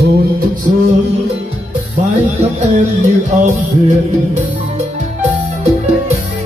hồn thức dương mái tóc em như ống huyền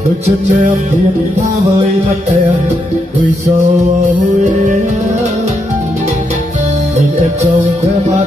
đôi chân em hiền tha với mắt em, cười sâu ôi em nhìn em trong khóe mắt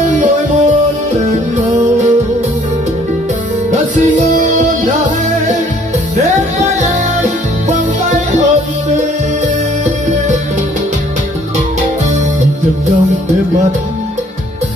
mắt,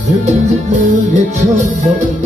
những giấc mơ để trong mộng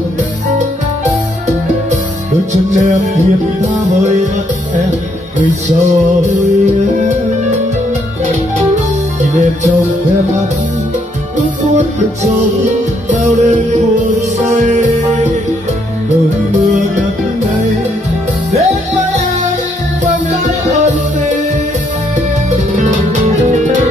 đôi chân em hiền tha với mắt em vì sao nhìn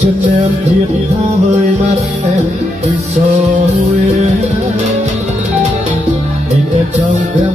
chân em thiết tha với mắt em đi sâu em nhìn em trong khóe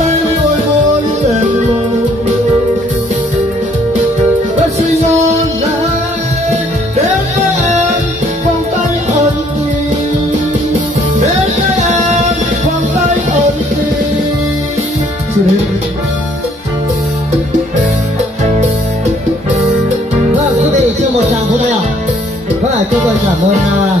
Vâng, vâng chúng tôi cảm ơn à,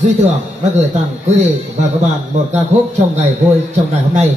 Duy Tưởng đã gửi tặng quý vị và các bạn một ca khúc trong ngày vui trong ngày hôm nay.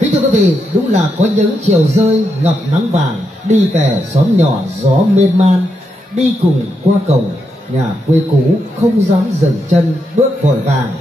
Kính thưa quý vị, đúng là có những chiều rơi ngập nắng vàng, đi về xóm nhỏ gió mênh man, đi cùng qua cổng nhà quê cũ không dám dừng chân bước vội vàng.